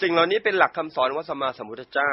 สิ่งเหล่านี้เป็นหลักคำสอนของพระสัมมาสัมพุทธเจ้า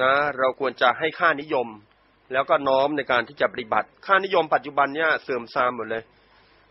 นะ เราควรจะให้ค่านิยม แล้วก็น้อมในการที่จะปฏิบัติ ค่านิยมปัจจุบันเนี่ยเสื่อมทรามหมดเลย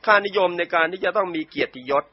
ค่านิยมในการที่จะต้องมีเกียรติยศ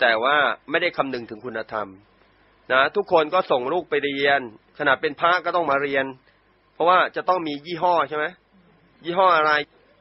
แต่ว่าไม่ได้คำนึงถึงคุณธรรมนะทุกคนก็ส่งลูกไปเรียน ขนาดเป็นพระก็ต้องมาเรียน เพราะว่าจะต้องมียี่ห้อใช่ไหมยี่ห้ออะไร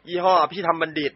ยี่ห้อพี่ทำบัณฑิต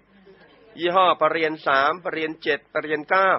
ยี่ห้อปรริญญาสามปรริญญาเจ็ดปรริญญาเก้า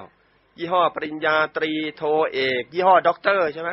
ยี่ห้อปริญญาตรีโทเอก ยี่ห้อด็อกเตอร์ใช่ไหม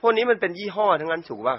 พวกนี้มันเป็นยี่ห้อทั้งนั้นถูกป่ะ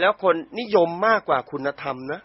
แล้วคนนิยมมากกว่าคุณธรรมนะ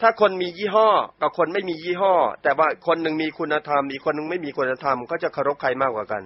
ถ้าคนมียี่ห้อกับคนไม่มียี่ห้อ แต่ว่าคนหนึ่งมีคุณธรรม อีกคนหนึ่งไม่มีคุณธรรม ก็จะเคารพใครมากกว่ากัน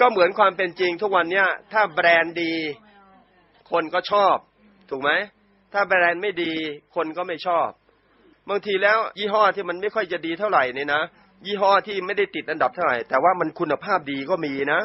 ก็เหมือนความเป็นจริงทุกวันเนี้ยถ้าแบรนด์ดี คนก็ชอบ ถูกไหมถ้าแบรนด์ไม่ดี คนก็ไม่ชอบบางทีแล้วยี่ห้อที่มันไม่ค่อยจะดีเท่าไหร่เนี่ยนะ ยี่ห้อที่ไม่ได้ติดอันดับเท่าไหร่ แต่ว่ามันคุณภาพดีก็มีนะ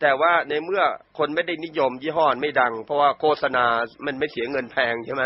แต่ว่าในเมื่อคนไม่ได้นิยมยี่ห้อไม่ดัง เพราะว่าโฆษณามันไม่เสียเงินแพงใช่ไหม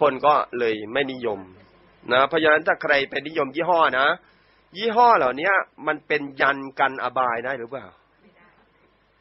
คนก็เลยไม่นิยมนะเพราะฉะนั้นถ้าใครไปนิยมยี่ห้อนะยี่ห้อเหล่านี้มันเป็นยันกันอบายได้หรือเปล่า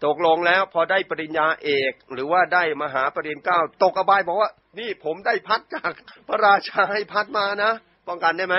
ตกลงแล้วพอได้ปริญญาเอกหรือว่าได้มหาปริญญาเก้าตกอบายบอกว่า นี่ผมได้พัดจากพระราชาให้พัดมานะป้องกันได้ไหม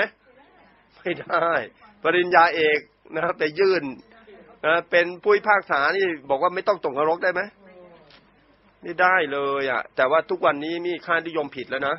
ไม่ได้ ปริญญาเอกนะครับไปยื่นนะเป็นผู้พิพากษานี่บอกว่าไม่ต้องตกนรกได้ไหมไม่ได้เลยอะ แต่ว่าทุกวันนี้มีค่านิยมผิดแล้วนะ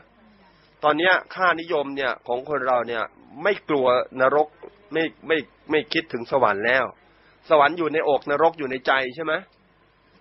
ตอนเนี้ยค่านิยมเนี่ยของคนเราเนี่ย ไม่กลัวนรกไม่ไม่ไม่คิดถึงสวรรค์แล้ว สวรรค์อยู่ในอกนรกอยู่ในใจใช่ไหม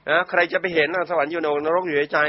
นะใครจะไปเห็นสวรรค์อยู่ในอกนรกอยู่ในใจ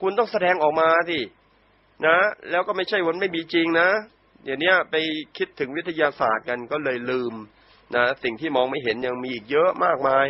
คุณต้องแสดงออกมาสินะ แล้วก็ไม่ใช่วันไม่มีจริงนะ เดี๋ยวนี้ไปคิดถึงวิทยาศาสตร์กันก็เลยลืมนะสิ่งที่มองไม่เห็นยังมีอีกเยอะมากมาย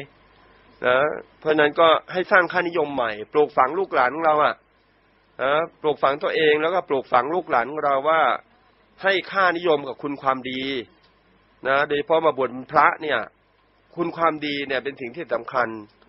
นะเพราะนั้นก็ให้สร้างค่านิยมใหม่ ปลูกฝังลูกหลานของเราอะนะปลูกฝังตัวเองแล้วก็ปลูกฝังลูกหลานของเราว่าให้ค่านิยมกับคุณความดี นะโดยเฉพาะมาบวชพระเนี่ย คุณความดีเนี่ยเป็นสิ่งที่สำคัญ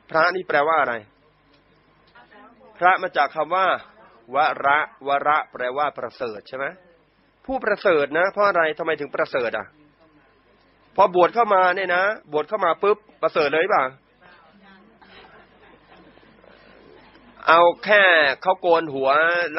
พระนี่แปลว่าอะไร พระมาจากคำว่า วระวระแปลว่าประเสริฐใช่ไหม ผู้ประเสริฐนะเพราะอะไรทำไมถึงประเสริฐอะ พอบวชเข้ามาเนี่ยนะบวชเข้ามาปุ๊บประเสริฐเลยป่ะเอาแค่เขาโกนหัว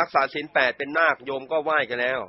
รักษาศีลแปดเป็นนาคโยมก็ไหว้กันแล้ว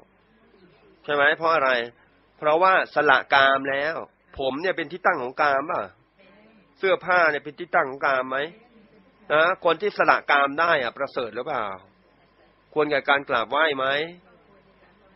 ใช่ไหมเพราะอะไร เพราะว่าสละกามแล้ว ผมเนี่ยเป็นที่ตั้งของกามป่ะ เสื้อผ้าเนี่ยเป็นที่ตั้งของกามไหมนะคนที่สละกามได้อะประเสริฐหรือเปล่า ควรแก่การกราบไหว้ไหม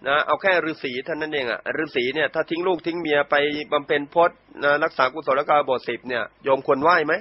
นะเอาแค่ฤาษีท่านนั้นเองอะฤาษีเนี่ยถ้าทิ้งลูกทิ้งเมียไปบำเพ็ญพจน์นะรักษากุศลกรรมบทสิบเนี่ยโยมควรไหว้ไหม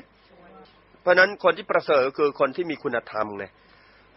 เพราะนั้นคนที่ประเสริฐคือคนที่มีคุณธรรมไง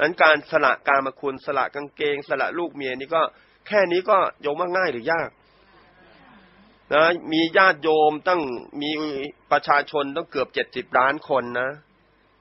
นั้นการสละการมาคุณสละกางเกง สละลูกเมียนี่ก็แค่นี้ก็โยมว่าง่ายหรือยากนะมีญาติโยมตั้งมีประชาชนต้องเกือบเจ็ดสิบล้านคนนะ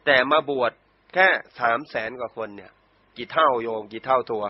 แต่มาบวชแค่สามแสนกว่าคนเนี่ย กี่เท่าโยมกี่เท่าตัว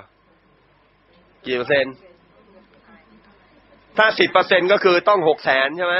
กี่เปอร์เซ็นต์ถ้าสิบเปอร์เซ็นก็คือต้องหกแสนใช่ไหม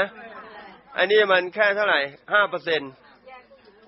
อันนี้มันแค่เท่าไหร่ห้าเปอร์เซ็น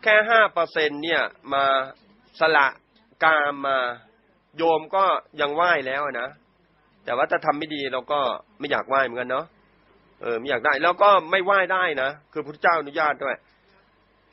แค่ห้าเปอร์เซ็นเนี่ยมาสละกามมาโยมก็ยังไหว้แล้วนะ แต่ว่าถ้าทำไม่ดีเราก็ไม่อยากไหว้เหมือนกันเนาะเออไม่อยากได้แล้วก็ไม่ไหว้ได้นะ คือพระเจ้าอนุญาตด้วย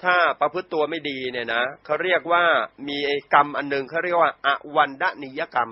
ถ้าประพฤติตัวไม่ดีเนี่ยนะเขาเรียกว่ามีกรรมอันหนึ่งเขาเรียกว่าอวันดนิยกรรม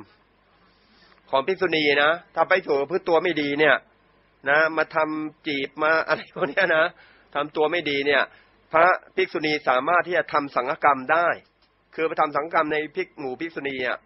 ของภิกษุณีนะถ้าไปถูกพืชตัวไม่ดีเนี่ย นะ มาทำจีบมาอะไรพวกนี้นะทำตัวไม่ดีเนี่ย พระภิกษุณีสามารถที่จะทำสังฆกรรมได้ คือไปทำสังฆกรรมในภิกหมู่ภิกษุณีอะ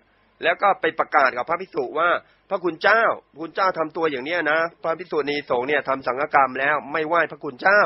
แล้วก็ไปประกาศกับพระภิกษุว่า พระคุณเจ้าคุณเจ้าทำตัวอย่างเนี้ยนะพระภิกษุณีสงฆ์เนี่ยทำสังฆกรรมแล้วไม่ไหว้พระคุณเจ้า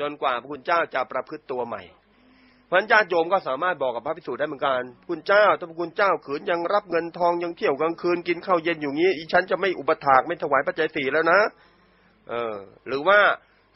จนกว่าพระคุณเจ้าจะประพฤติตัวใหม่ พระญาติโยมก็สามารถบอกกับพระภิกษุได้เหมือนกันคุณเจ้าถ้าคุณเจ้าขืนยังรับเงินทองยังเที่ยวกลางคืนกินข้าวเย็นอยู่งี้อีฉันจะไม่อุปถากไม่ถวายปัจจัยสี่แล้วนะ เออ หรือว่า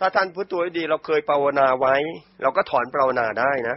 ถ้าท่านพุทธตัวดี เราเคยภาวนาไว้ เราก็ถอนภาวนาได้นะ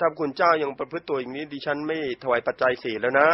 ถ้าคุณเจ้ายังประพฤติตัวอย่างนี้ดิฉันไม่ถวายปัจจัยสี่แล้วนะ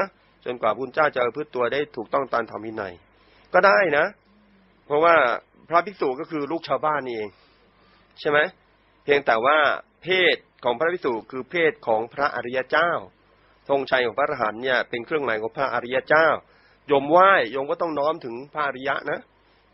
จนกว่าคุณเจ้าจะประพฤติตัวได้ถูกต้องตามธรรมวินัยก็ได้นะ เพราะว่าพระภิกษุก็คือลูกชาวบ้านนี่เอง ใช่ไหมเพียงแต่ว่า เพศของพระวิสุคือเพศของพระอริยเจ้าธงชัยของพระอรหันต์เนี่ยเป็นเครื่องหมายของพระอริยเจ้ายมไหว้ยมก็ต้องน้อมถึงพระอริยะนะ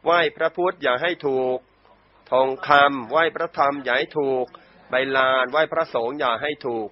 ไหว้พระพุทธอย่าให้ถูก ทองคำไหว้พระธรรมอย่าให้ถูก ใบลานไหว้พระสงฆ์อย่าให้ถูก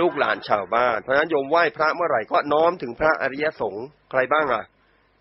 ลูกหลานชาวบ้าน เพราะฉะนั้นโยมไหว้พระเมื่อไหร่ก็น้อมถึงพระอริยสงฆ์ใครบ้างอะ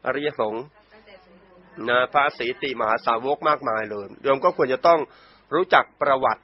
อริยสงฆ์นะพระสีติมหาสาวกมากมายเลยโยมก็ควรจะต้องรู้จักประวัติ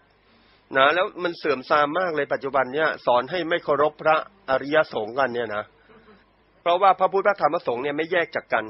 นะแล้วมันเสื่อมทรามมากเลยปัจจุบันเนี่ยสอนให้ไม่เคารพพระอริยสงฆ์กันเนี่ยนะเพราะว่าพระพุทธพระธรรมพระสงฆ์เนี่ยไม่แยกจากกัน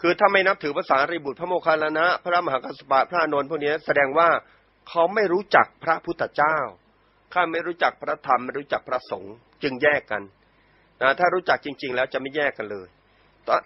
คือถ้าไม่นับถือภาษารีบุตรพระโมคคัลลานะ พระมหากัสปะพระนนท์พวกนี้แสดงว่าเขาไม่รู้จักพระพุทธเจ้าข้าไม่รู้จักพระธรรมไม่รู้จักพระสงฆ์จึงแยกกันนะถ้ารู้จักจริง ๆ แล้วจะไม่แยกกันเลย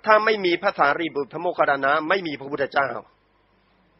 ถ้าไม่มีภาษารีบุตรพระโมคคัลลานะ ไม่มีพระพุทธเจ้า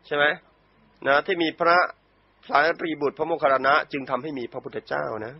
ใช่ไหมนะที่มีพระ สารีบุตรพระโมคคัลลานะจึงทำให้มีพระพุทธเจ้านะ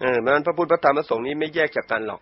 เออมันพระพุทธพระธรรมพระสงฆ์นี้ไม่แยกจากกันหรอก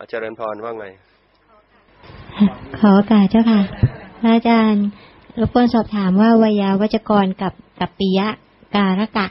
อาจารย์พรว่าไง ขอโอกาสเจ้าค่ะพระอาจารย์รบกวนสอบถามว่าวยาวัจกรกับกับปิยะการกะ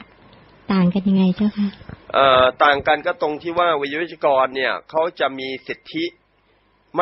ต่างกันยังไงเจ้าค่ะเอ่อต่างกันก็ตรงที่ว่าวิยวิจกรเนี่ยเขาจะมีสิทธิ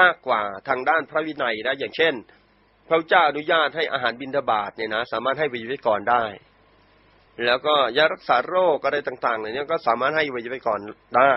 มากกว่าทางด้านพระวินัยนะอย่างเช่น พระเจ้าอนุญาตให้อาหารบิณฑบาตเนี่ยนะสามารถให้วิยวิจกรได้ แล้วก็ยารักษาโรคอะไรต่างๆเหล่านี้ก็สามารถให้วิยวิจกรได้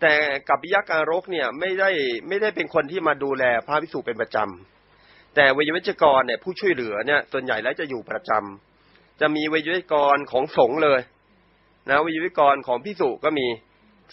แต่กับปิยการรกเนี่ยไม่ได้ไม่ได้เป็นคนที่มาดูแลพระภิกษุเป็นประจำแต่วิยวิจกรเนี่ยผู้ช่วยเหลือเนี่ยส่วนใหญ่แล้วจะอยู่ประจำจะมีวิยวิกรของสงฆ์เลย นะวิยวิกรของพิสุก็มี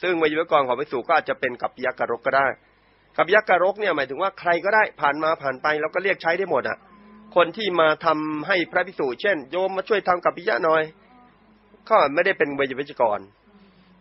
ซึ่งวิยวิกรของพิสุก็อาจจะเป็นกับยักษ์กรกก็ได้ กับยักษ์กรกเนี่ยหมายถึงว่าใครก็ได้ผ่านมาผ่านไปเราก็เรียกใช้ได้หมดอะคนที่มาทำให้พระพิสุเช่น โยมมาช่วยทำกับปิยะหน่อย ก็ไม่ได้เป็นวิยวิจกร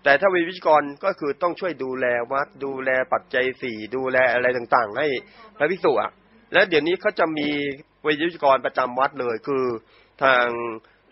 แต่ถ้าวิยวิจกรก็คือต้องช่วยดูแลวัดดูแลปัจจัยสี่ดูแลอะไรต่างๆ ให้พระพิสุอะและเดี๋ยวนี้เขาจะมีวิยวิจกรประจำวัดเลย คือทาง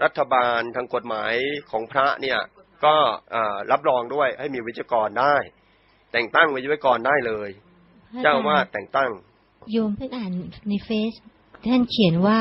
รัฐบาลทางกฎหมายของพระเนี่ย ก็รับรองด้วยให้มีวิจกรได้ แต่งตั้งวิจกรได้เลย เจ้าว่าแต่งตั้ง โยมเพิ่งอ่านในเฟซท่านเขียนว่า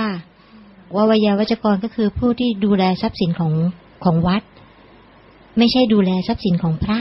ว่าวิยาวัจกรก็คือผู้ที่ดูแลทรัพย์สินของ ของวัด ไม่ใช่ดูแลทรัพย์สินของพระ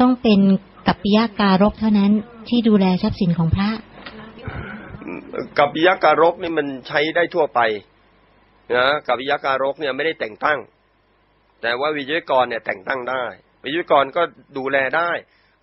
ต้องเป็นกัปปิยาการกเท่านั้นที่ดูแลทรัพย์สินของพระ กัปปิยาการกนี่มันใช้ได้ทั่วไปนะกับวิยาการกเนี่ยไม่ได้แต่งตั้ง แต่ว่าวิทยกรเนี่ยแต่งตั้งได้ วิทยกรก็ดูแลได้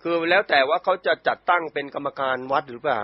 คือแล้วแต่ว่าเขาจะจัดตั้งเป็นกรรมการวัดหรือเปล่า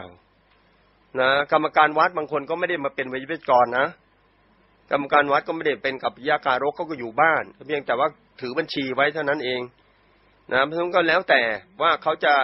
นะกรรมการวัดบางคนก็ไม่ได้มาเป็นวิทยกรนะ กรรมการวัดก็ไม่ได้เป็นกับวิยาการกเขาก็อยู่บ้านเพียงแต่ว่าถือบัญชีไว้เท่านั้นเองนะเพราะฉะนั้นก็แล้วแต่ว่าเขาจะ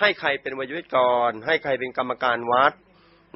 ให้ใครเป็นวิทยกร ให้ใครเป็นกรรมการวัด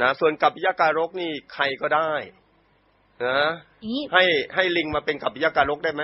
นะส่วนกับวิยาการกนี่ใครก็ได้นะให้ให้ลิงมาเป็นกับปิยาการลกได้ไหม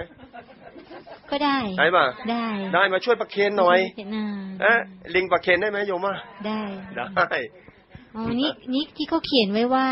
ก็ได้ได้ป่ะได้ ได้มาช่วยประเคนหน่อยเอะลิงประเคนได้ไหมโยมอะได้ได้อ๋อนี่นี่ที่เขาเขียนไว้ว่า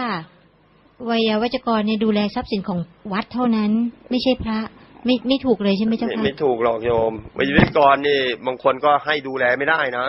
วัยวัจกรเนี่ยดูแลทรัพย์สินของวัดเท่านั้น ไม่ใช่พระ ไม่ไม่ถูกเลยใช่ไหมเจ้าค่ะไม่ถูกหรอกโยมวิทยกรนี่บางคนก็ให้ดูแลไม่ได้นะ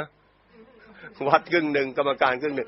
วัดครึ่งหนึ่งกรรมการครึ่งหนึ่ง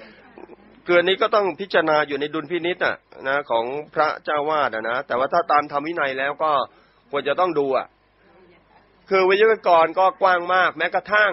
คืออันนี้ก็ต้องพิจารณาอยู่ในดุลพินิษอะนะ ของพระเจ้าวาดนะแต่ว่าถ้าตามธรรมวินัยแล้วก็ควรจะต้องดูอะ คือวิทยากรก็กว้างมาก แม้กระทั่ง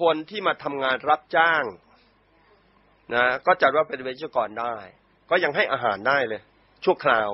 คนที่มาทำงานรับจ้าง นะ ก็จัดว่าเป็นวิทยากรได้ ก็ยังให้อาหารได้เลย ชั่วคราว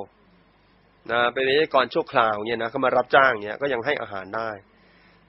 นะเป็นวิทยากรชั่วคราวเนี่ยนะเขามารับจ้างเนี่ยก็ยังให้อาหารได้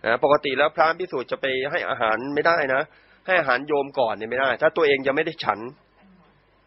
นะปกติแล้วพระพิสูจน์จะไปให้อาหารไม่ได้นะ ให้อาหารโยมก่อนเนี่ยไม่ได้ ถ้าตัวเองยังไม่ได้ฉัน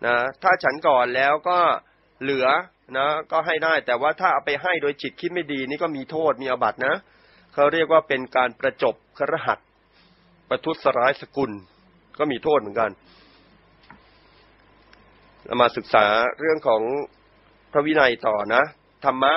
นะถ้าฉันก่อนแล้วก็เหลือนะก็ให้ได้ แต่ว่าถ้าเอาไปให้โดยจิตคิดไม่ดีนี่ก็มีโทษมีอบัตนะเขาเรียกว่าเป็นการประจบครหัสประทุษร้ายสกุล ก็มีโทษเหมือนกัน เรามาศึกษาเรื่องของพระวินัยต่อนะธรรมะ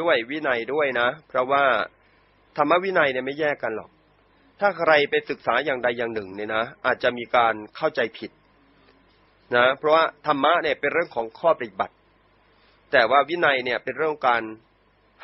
ด้วยวินัยด้วยนะ เพราะว่าธรรมวินัยเนี่ยไม่แยกกันหรอก ถ้าใครไปศึกษาอย่างใดอย่างหนึ่งเนี่ยนะอาจจะมีการเข้าใจผิดนะ เพราะว่าธรรมะเนี่ยเป็นเรื่องของข้อปฏิบัติ แต่ว่าวินัยเนี่ยเป็นเรื่องการ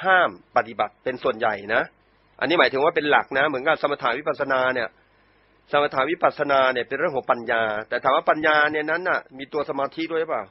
ห้ามปฏิบัติเป็นส่วนใหญ่นะ อันนี้หมายถึงว่าเป็นหลักนะ เหมือนกับสมถาวิปัสนาเนี่ย สมถาวิปัสนาเนี่ยเป็นเรื่องของปัญญา แต่ถามว่าปัญญาเนี่ยนั้นน่ะ มีตัวสมาธิด้วยหรือเปล่า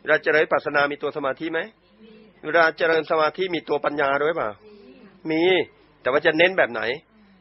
เวลาเจริญปัสนามีตัวสมาธิไหมเวลาเจริญสมาธิมีตัวปัญญาด้วยเปล่ามีแต่ว่าจะเน้นแบบไหน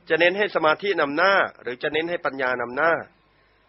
จะเน้นให้สมาธินำหน้า หรือจะเน้นให้ปัญญานำหน้า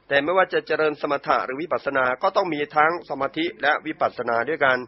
แต่ไม่ว่าจะเจริญสมถะหรือวิปัสสนาก็ต้องมีทั้งสมาธิและวิปัสสนาด้วยกัน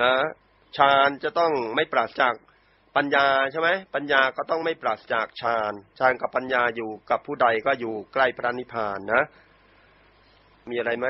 นะฌานจะต้องไม่ปราศจาก ปัญญาใช่ไหมปัญญาก็ต้องไม่ปราศจากฌานฌานกับปัญญาอยู่กับผู้ใดก็อยู่ใกล้พระนิพพานนะ มีอะไรไหม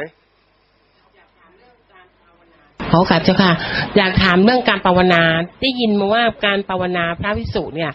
ขอโอกาสเจ้าค่ะ อยากถามเรื่องการภาวนาได้ยินมาว่าการภาวนาพระวิสุเนี่ย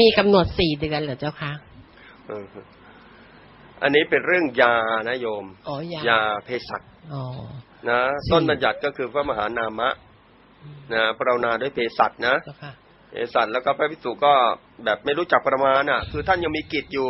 มีกำหนดสี่เดือนเหรอเจ้าค่ะเอออันนี้เป็นเรื่องยานะโยมอ๋อยายาเภสัชอ๋อนะสี่ต้นบัญญัติก็คือพระมหานามะนะปรารถนาด้วยเภสัชนะ เจ้าค่ะเภสัชแล้วก็พระภิกษุก็แบบไม่รู้จักประมาณอะ คือท่านยังมีกิจอยู่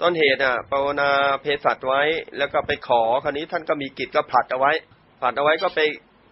ต้นเหตุอะภาวนาเภสัชไว้ แล้วก็ไปขอคราวนี้ท่านก็มีกิจก็ผลัดเอาไว้ผลัดเอาไว้ก็ไป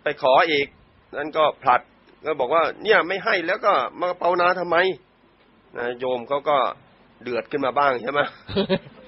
ไปขออีกนั่นก็ผลัดก็บอกว่า เนี่ยไม่ให้แล้วก็มาภาวนาทำไมนะโยมเขาก็เดือดขึ้นมาบ้างใช่ไหม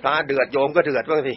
พระเดือดโยมก็เดือดบ้างสิ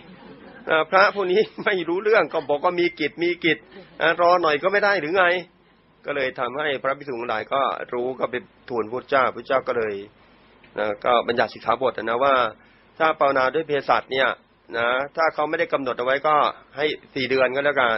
อ่าพระผู้นี้ไม่รู้เรื่องก็บอกว่ามีกิจมีกิจอ่ารอหน่อยก็ไม่ได้หรือไง ก็เลยทำให้พระภิกษุทั้งหลายก็รู้ก็ไปทูลพระเจ้าพระเจ้าก็เลยนะก็บัญญัติสิกขาบทนะว่า ถ้าภาวนาด้วยเภสัชเนี่ยนะถ้าเขาไม่ได้กำหนดเอาไว้ก็ให้สี่เดือนก็แล้วกัน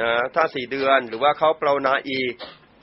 นะถ้าสี่เดือนหรือว่าเขาภาวนาอีก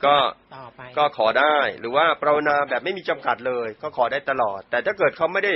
ก็ต่อไปก็ขอได้ หรือว่าภาวนาแบบไม่มีจำกัดเลย ก็ขอได้ตลอด แต่ถ้าเกิดเขาไม่ได้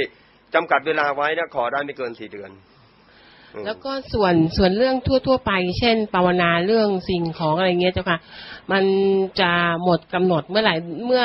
จำกัดเวลาไว้นะขอได้ไม่เกินสี่เดือนอืม แล้วก็ส่วนส่วนเรื่องทั่ว ๆ ไป เช่นภาวนาเรื่องสิ่งของอะไรเงี้ยเจ้าค่ะ มันจะหมดกำหนดเมื่อไหร่เมื่อ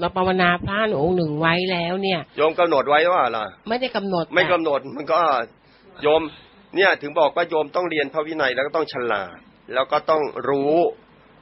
เราภาวนาพระองค์หนึ่งไว้แล้วเนี่ยโยมกำหนดไว้ว่าล่ะไม่ได้กำหนด ไม่แต่กำหนดมันก็โยมเนี่ยถึงบอกว่าโยมต้องเรียนพระวินัยแล้วก็ต้องฉลาดแล้วก็ต้องรู้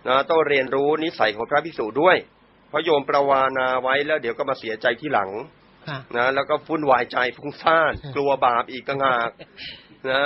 นะต้องเรียนรู้นิสัยของพระภิกษุด้วยเพราะโยมประวานาไว้แล้วเดี๋ยวก็มาเสียใจที่หลังค่ะ นะแล้วก็ฟุ้นวายใจฟุ้งซ่านอืมกลัวบาปอีกต่างหากนะ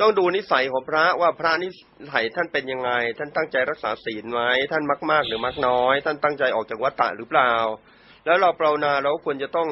ต้องดูนิสัยของพระว่าพระนิสัยท่านเป็นยังไง ท่านตั้งใจรักษาศีลไหมท่านมักมากหรือมักน้อย ท่านตั้งใจออกจากวัฏฏะหรือเปล่า แล้วเราปรารถนาเราควรจะต้อง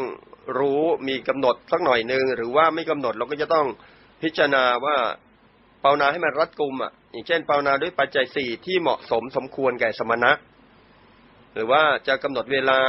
รู้มีกำหนดสักหน่อยหนึ่งหรือว่าไม่กำหนดเราก็จะต้องพิจารณาว่าภาวนาให้มันรัดกุมอะอย่างเช่นภาวนาด้วยปัจจัยสี่ที่เหมาะสมสมควรแก่สมณะ หรือว่าจะกำหนดเวลา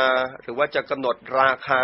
หรือว่าจะกำหนดราคา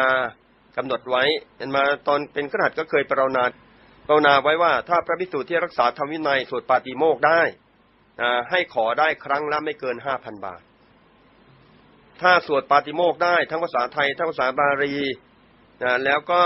กำหนดไว้เห็นมาตอนเป็นขนาดก็เคยปรานาปรานาไว้ว่าถ้าพระภิกษุที่รักษาธรรมวินัยสวดปาติโมกได้อ่าให้ขอได้ครั้งละไม่เกินห้าพันบาท ถ้าสวดปาติโมกได้ทั้งภาษาไทย ทั้งภาษาบาลีนะแล้วก็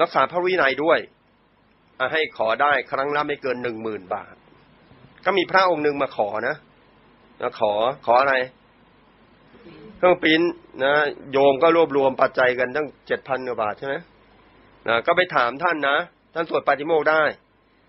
รักษาพระวินัยด้วยอะให้ขอได้ครั้งละไม่เกินหนึ่งหมื่นบาท ก็มีพระองค์หนึ่งมาขอนะ มาขอขออะไร เครื่องปิ้นนะโยมก็รวบรวมปัจจัยกันตั้งเจ็ดพันกว่าบาทใช่ไหมนะก็ไปถามท่านนะ ท่านสวดปาติโมกได้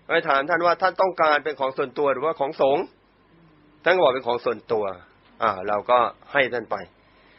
ไปถามท่านว่าท่านต้องการเป็นของส่วนตัวหรือว่าของสงฆ์ท่านก็บอกเป็นของส่วนตัว อ่า เราก็ให้ท่านไป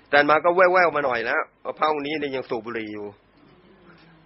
แต่มาก็แว่วๆมาหน่อยแล้วว่าพระองค์นี้เนี่ยยังสูบบุหรี่อยู่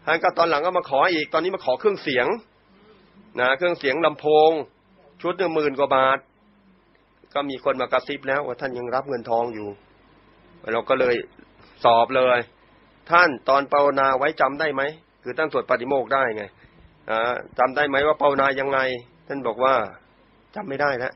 ท่านก็ตอนหลังก็มาขออีกตอนนี้มาขอเครื่องเสียงนะเครื่องเสียงลำโพง ชุดหนึ่งหมื่นกว่าบาท ก็มีคนมากระซิบแล้วว่าท่านยังรับเงินทองอยู่ เราก็เลยสอบเลย ท่านตอนภาวนาไว้จำได้ไหมคือท่านสวดปฏิโมกได้ไงอ่าจำได้ไหมว่าภาวนายังไง ท่านบอกว่าจำไม่ได้แล้ว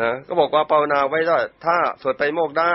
นะก็บอกว่าภาวนาไว้ว่าถ้าสวดไปโมกได้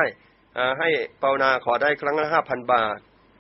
ให้ภาวนาขอได้ครั้งละห้าพันบาท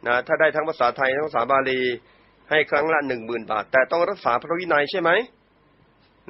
นะถ้าได้ทั้งภาษาไทยทั้งภาษาบาลีให้ครั้งละหนึ่งหมื่นบาท แต่ต้องรักษาพระวินัยใช่ไหม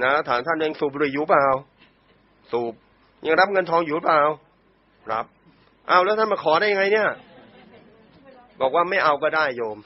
นะถามท่านยังสูบบุหรี่อยู่เปล่า สูบยังรับเงินทองอยู่เปล่า รับ เอาแล้วท่านมาขอได้ยังไงเนี่ย บอกว่าไม่เอาก็ได้โยม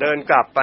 เดินกลับไป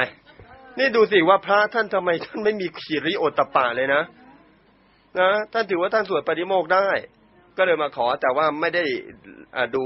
นี่ดูสิว่าพระท่านทำไมท่านไม่มีขีริโอตตปปะเลยนะนะท่านถือว่าท่านสวดปฏิโมกข์ได้ ก็เลยมาขอแต่ว่าไม่ได้อ่าดู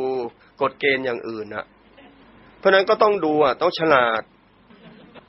กฎเกณฑ์อย่างอื่นนะเพราะฉะนั้นก็ต้องดูอะต้องฉลาด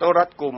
ต้องรัดกุม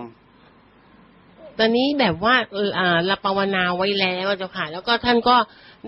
ตอนนี้แบบว่าเอออ่าเราภาวนาไว้แล้วเจ้าค่ะ แล้วก็ท่านก็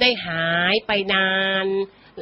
ได้หายไปนาน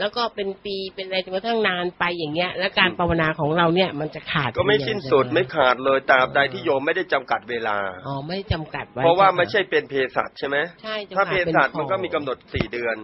แล้วก็เป็นปีเป็นอะไรจนกระทั่งนานไปอย่างเงี้ย แล้วการภาวนาของเราเนี่ยมันจะขาดก็ไม่ปหรือยังสิ้นสุดเจ้าค่ะไม่ขาดเลยตราบใดที่โยมไม่ได้จำกัดเวลาอ๋อไม่จำกัดไว้เพราะว่าจ้ค่ไม่ใช่เป็นเภสัชใช่ไหมใช่จ้ถ้าค่ะเภสัชป็มันก็มีกำหนขอดสี่เดือน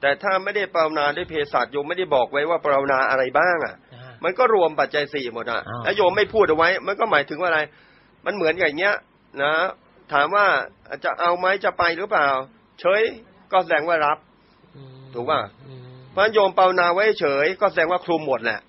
แต่ถ้าไม่ได้ภาวนาด้วยเภสัชโยมไม่ได้บอกไว้ว่าภาวนาอะไรบ้างอะจ้ะมันก็รวมปัจจัยสี่หมดอะอ้าวแล้วโยมไม่พูดเอาไว้ มันก็หมายถึงว่าอะไร มันเหมือนอย่างเงี้ย นะ ถามว่าจะเอาไหมจะไปหรือเปล่า เฉยก็แสดงว่ารับอืมถูกป่ะอืมเพราะฉะนั้นโยมภาวนาไว้เฉย ก็แสดงว่าคลุมหมดแหละ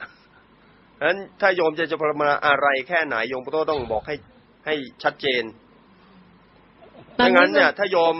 ฉะนั้นถ้าโยมจะจะภาวนาอะไรแค่ไหนโยมก็ต้องบอกให้ให้ชัดเจนตอนไม่งั้นเนี่ยก็ถ้าโยม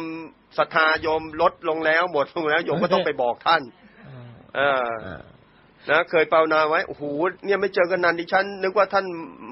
ศรัทธาโยมลดลงแล้วหมดลงแล้วโยมก็ต้องไปบอกท่านเอออ่านะเคยภาวนาไว้โอ้โหเนี่ยไม่เจอกันนานดิฉันนึกว่าท่าน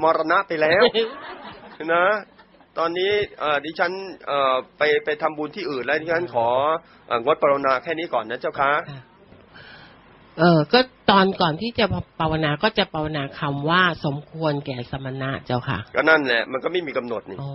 มรณะไปแล้วนะ ตอนนี้เอ่อดิฉันเอ่อไปไปทำบุญที่อื่นแล้วดิฉันขอเอ่องดปรนนาแค่นี้ก่อนนะเจ้าค่ะค่ะเออก็ตอนก่อนที่จะภาวนาก็จะภาวนาคำว่าสมควรแก่สมณะเจ้าค่ะ ก็นั่นแหละ มันก็ไม่มีกำหนดนี่อ๋อ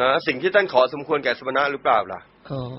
นะสิ่งที่ท่านขอสมควรแก่สมณะหรือเปล่าล่ะเออ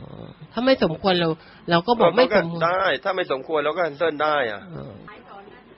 ถ้าไม่สมควรเรา เราก็บอกไม่สมควรได้ ถ้าไม่สมควรเราก็แคนเซิลได้อะเออ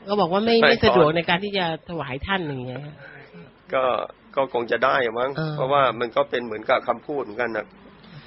ก็บอกว่าไม่ไม่ไม่ถอนสะดวกในการที่จะถวายท่านอย่างเงี้ยก็ ก็คงจะได้อะมั้งเออเพราะว่ามันก็เป็นเหมือนกับคำพูดเหมือนกันนะ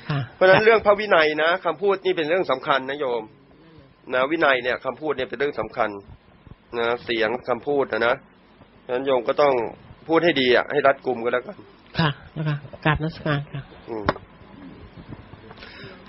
ค่ะเพราะฉะนั้นเรื่องพระวินัยนะคำพูดนี่เป็นเรื่องสำคัญนะโยมนะวินัยเนี่ยคำพูดเนี่ยเป็นเรื่องสำคัญนะเสียงคำพูดนะนะเพราะฉะนั้นโยมก็ต้องพูดให้ดีอะให้รัดกุมก็แล้วกันค่ะนะคะกราบนักการค่ะอืม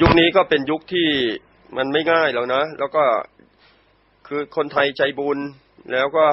ยุคนี้ก็เป็นยุคที่มันไม่ง่ายแล้วนะ แล้วก็คือคนไทยใจบุญแล้วก็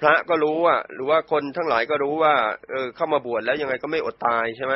พระก็รู้อะหรือว่าคนทั้งหลายก็รู้ว่า เออเข้ามาบวชแล้วยังไงก็ไม่อดตายใช่ไหม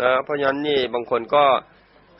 นะเพราะฉะนั้นนี่บางคนก็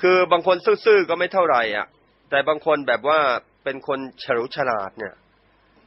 คือบางคนซื่อๆก็ไม่เท่าไหร่อะ แต่บางคนแบบว่าเป็นคนฉลียวฉลาดเนี่ย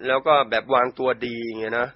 แล้วก็แบบวางตัวดีอย่างเงี้ยนะ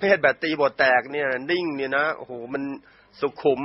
เพศแบบตีบทแตกเนี่ย นิ่งเนี่ยนะโอ้โหมันสุขุม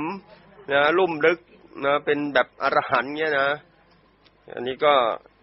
นะลุ่มลึกนะเป็นแบบอรหันต์เนี่ยนะอันนี้ก็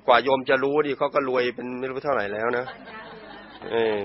กว่าโยมจะรู้ดิเขาก็รวยเป็นไม่รู้เท่าไหร่แล้วนะ เออ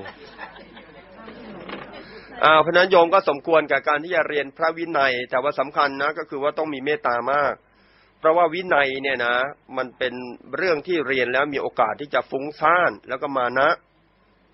อ้าวเพราะนั้นโยมก็สมควรกับการที่จะเรียนพระวินัย แต่ว่าสำคัญนะก็คือว่าต้องมีเมตตามาก เพราะว่าวินัยเนี่ยนะ มันเป็นเรื่องที่เรียนแล้วมีโอกาสที่จะฟุ้งซ่านแล้วก็มานะ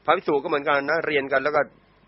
พระภิกษุก็เหมือนกันนะเรียนกันแล้วก็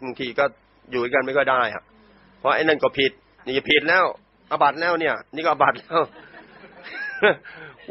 บางทีก็อยู่กันไม่ก็ได้อะเพราะไอ้นั่นก็ผิดนี่ผิดแล้วอาบัตแล้วเนี่ย นี่ก็อาบัตแล้ว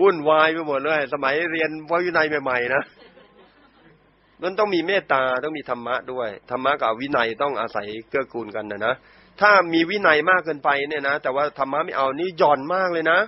วุ่นวายไปหมดเลย สมัยเรียนพระวินัยใหม่ๆนะ มันต้องมีเมตตาต้องมีธรรมะด้วยธรรมะกับวินัยต้องอาศัยเกื้อกูลกันนะนะถ้ามีวินัยมากเกินไปเนี่ยนะ แต่ว่าธรรมะไม่เอานี่หย่อนมากเลยนะ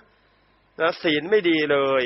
นะศีลไม่ดีเลย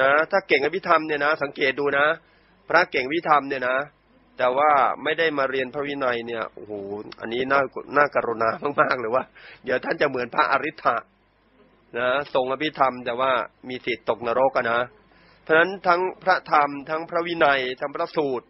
นะถ้าเก่งอภิธรรมเนี่ยนะ สังเกตดูนะ พระเก่งวิธรรมเนี่ยนะแต่ว่าไม่ได้มาเรียนพระวินัยเนี่ยโอ้โหอันนี้น่าน่ากรุณามากๆเลยว่า เดี๋ยวท่านจะเหมือนพระอริ t ะนะทรงอภิธรรม แต่ว่ามีสิทธิ์ตกนรกนะ เพราะฉะนั้นทั้งพระธรรมทั้งพระวินัยทั้งพระสูตร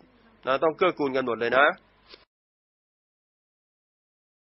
นะต้องเกื้อกูลกันหมดเลยนะ